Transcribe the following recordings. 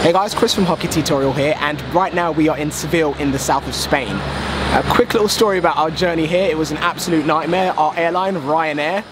Hey guys, Chris from Hockey Tutorial here, and right now we are in Seville in the south of Spain. A quick little story about our journey here. It was an absolute nightmare. Our airline, Ryanair,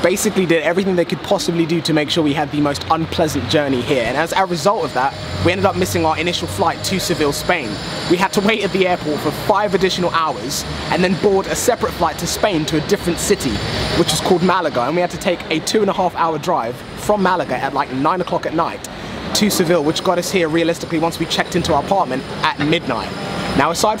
basically did everything they could possibly do to make sure we had the most unpleasant journey here. And as a result of that, we ended up missing our initial flight to Seville, Spain. We had to wait at the airport for five additional hours and then board a separate flight to Spain to a different city, which is called Malaga. And we had to take a two and a half hour drive from Malaga at like nine o'clock at night to Seville, which got us here realistically once we checked into our apartment at midnight. Now aside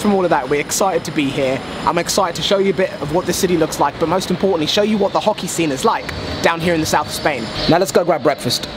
from all of that, we're excited to be here. I'm excited to show you a bit of what the city looks like, but most importantly, show you what the hockey scene is like down here in the south of Spain. Now let's go grab breakfast.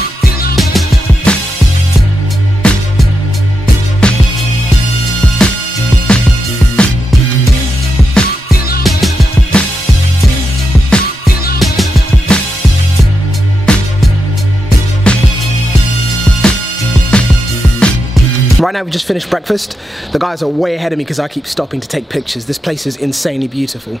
Right now we've just finished breakfast. The guys are way ahead of me because I keep stopping to take pictures. This place is insanely beautiful.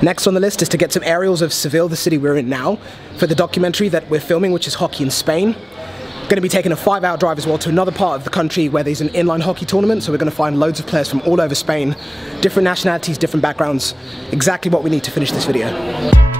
Next on the list is to get some aerials of Seville, the city we're in now, for the documentary that we're filming, which is Hockey in Spain. Going to be taking a five hour drive as well to another part of the country where there's an inline hockey tournament, so we're going to find loads of players from all over Spain, different nationalities, different backgrounds, exactly what we need to finish this video.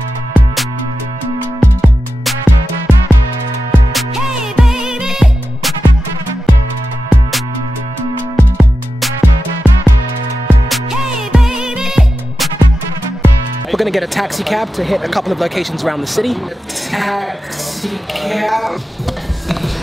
We're gonna get a taxi cab to hit a couple of locations around the city. Taxi cab.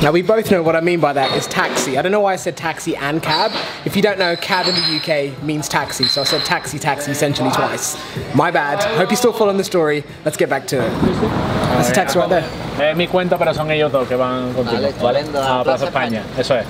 Now we both know what I mean by that is taxi. I don't know why I said taxi and cab. If you don't know, cab in the UK means taxi, so I said taxi, taxi essentially twice. My bad. Hope you're still following the story. Let's get back to it. That's a taxi right there. Es mi cuenta, pero son ellos dos que van contigo. Vale, volviendo a a Plaza Plaza España. Eso es.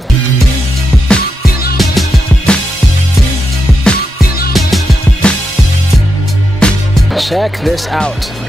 Check this out.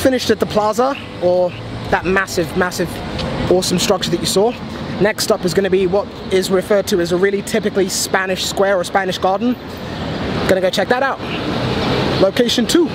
Just finished at the plaza, or that massive, massive, awesome structure that you saw. Next up is going to be what is referred to as a really typically Spanish square or Spanish garden. Gonna go check that out. Location two.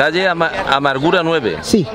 Calle Ama- Amargura 9. Sí.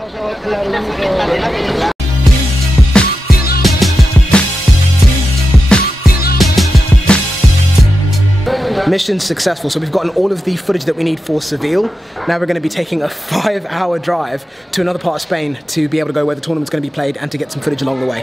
Mission successful. So we've gotten all of the footage that we need for Seville. Now we're going to be taking a five hour drive to another part of Spain to be able to go where the tournament's going to be played and to get some footage along the way.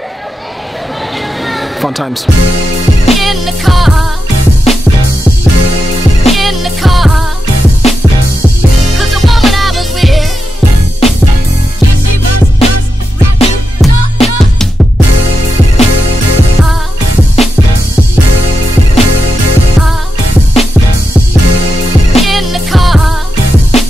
Fun times.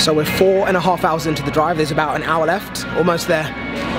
So we're four and a half hours into the drive. There's about an hour left. Almost there.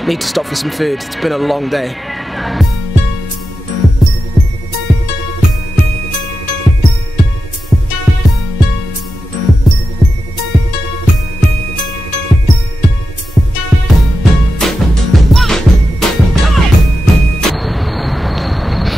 Need to stop for some food. It's been a long day.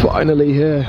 Finally here.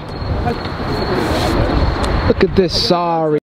Look at this sorry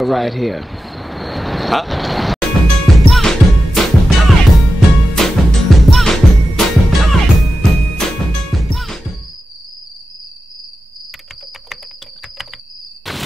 right here.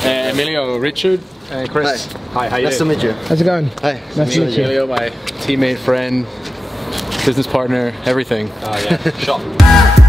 Eh, Emilio Richard, and Chris. Hi, how you Nice to meet you. How's it going? Hi. Nice to meet you. Emilio, my teammate, friend, business partner, everything. Oh yeah, shot.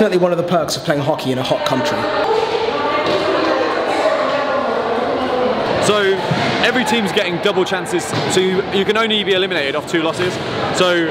definitely one of the perks of playing hockey in a hot country. So every team's getting double chances. So you, you can only be eliminated off two losses. So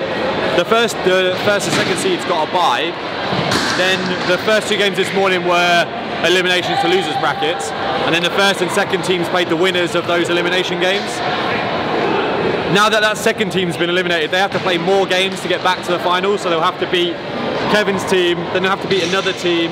the first, the first and second seeds got a bye. Then the first two games this morning were eliminations to losers brackets, and then the first and second teams played the winners of those elimination games. Now that that second team's been eliminated, they have to play more games to get back to the finals. So they'll have to beat Kevin's team, then they'll have to beat another team,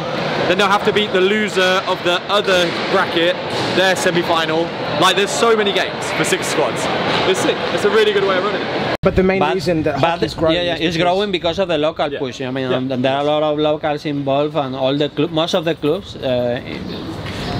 then they'll have to beat the loser of the other bracket, their semi-final. Like there's so many games for six squads. It's sick. It's a really good way of running it. But the main But, reason that but hockey's growing yeah, yeah, is it's growing because of the local Yeah. push. I mean, Yeah. um, there are a lot of locals involved, and all the most of the clubs, uh,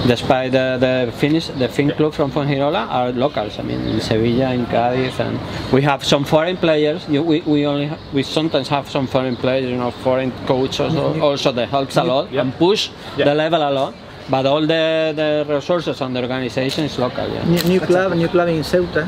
despite the, the Finnish, the Finn club from Fuengirola are locals. I mean, in Sevilla, in Cádiz, and we have some foreign players. You, we, we only ha- we sometimes have some foreign players, you know, foreign coaches also, mm-hmm. also that helps a mm-hmm. lot Yeah. and push Yeah. the level a lot. But all the, the resources and the organization is local. Yeah. New, new club, new club in Ceuta.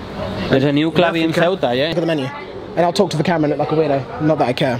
There's a new club in Africa. Ceuta, yeah. Look at the menu. And I'll talk to the camera and look like a weirdo. Not that I care.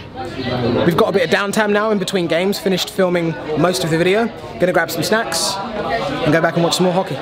We've got a bit of downtime now in between games. Finished filming most of the video. Gonna grab some snacks and go back and watch some more hockey.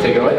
Take it away.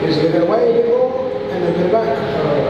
Here's a bit away, a bit more, and then put it back.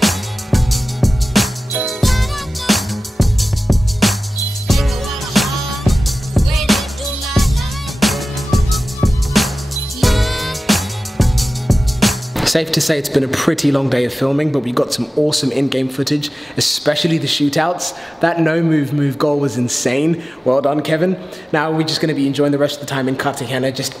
Safe to say it's been a pretty long day of filming, but we got some awesome in-game footage, especially the shootouts. That no-move move goal was insane. Well done, Kevin. Now we're just going to be enjoying the rest of the time in Cartagena, just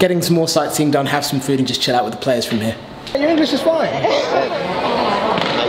getting some more sightseeing done, have some food, and just chill out with the players from here. Your English is fine. I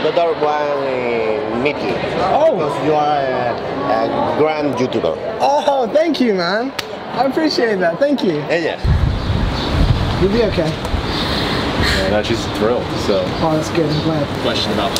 got that one meet you. Oh. Because you are a, a grand YouTuber. Oh, thank you, man. I appreciate that. Thank you. Eh, yes. You'll be okay. Yeah, she's thrilled. So, Oh, that's good. I'm glad. question about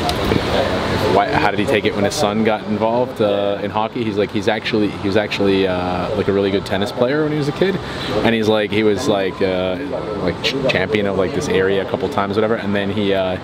why, how did he take it when his son got involved uh, in hockey? He's like, he's actually, he was actually uh, like a really good tennis player when he was a kid, and he's like, he was like, uh, like champion of like this area a couple times, whatever. And then he, uh,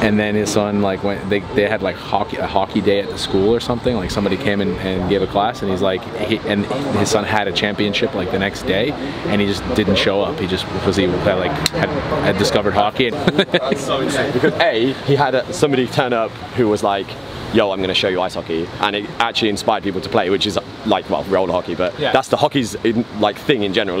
and then his son like went, they, they had like hockey, a hockey day at the school or something. Like somebody came and, and gave a class, and he's like, he, and his son had a championship like the next day, and he just didn't show up. He just because he had like had, had discovered hockey. That's so insane. Because A, he had a, somebody turn up who was like, yo, I'm going to show you ice hockey. And it actually inspired people to play, which is like, well, roller hockey, but Yeah. that's the hockey's in, like thing in general,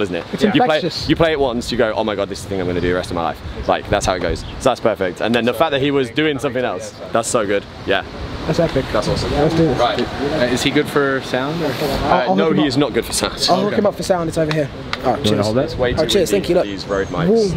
isn't it? It's you, play, you play it once, you go, oh my God, this is the thing I'm going to do the rest of my life. Like, that's how it goes. So that's perfect. And then the fact that he was doing something else, that's so good. Yeah. That's epic. That's awesome. Let's do this. Right. Uh, is he good for sound? Or? Uh, I'll no, he is not good for sound. I'll hook him up for sound. It's over here. All right, cheers. hold that? Way too Oh, cheers. Thank you. Look. These Rode mics.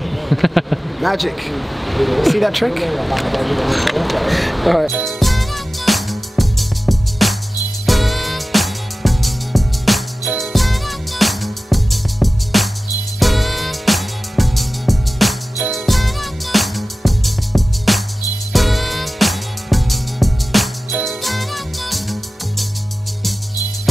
Magic. See that trick? All right.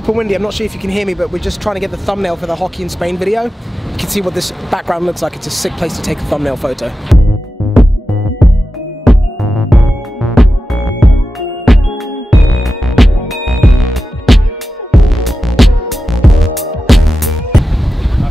super windy. I'm not sure if you can hear me, but we're just trying to get the thumbnail for the hockey in Spain video. You can see what this background looks like. It's a sick place to take a thumbnail photo.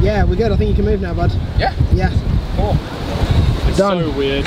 Yeah, we're good. I think you can move now, bud. Yeah. Yeah. It's Done. so weird.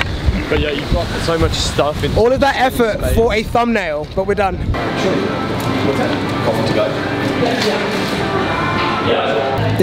But yeah, you've got so much stuff in. All of that effort for a thumbnail, but we're done.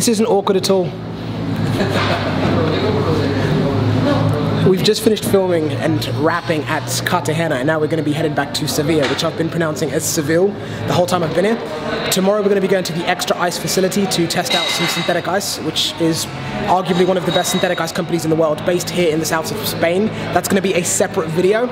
This isn't awkward at all. We've just finished filming and wrapping at Cartagena, and now we're going to be headed back to Sevilla, which I've been pronouncing as Seville the whole time I've been here. Tomorrow, we're going to be going to the Xtraice facility to test out some synthetic ice, which is arguably one of the best synthetic ice companies in the world, based here in the south of Spain. That's going to be a separate video.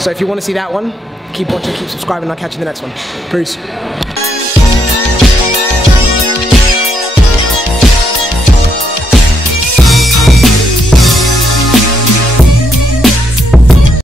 So if you want to see that one, keep watching, keep subscribing, and I'll catch you in the next one. Peace.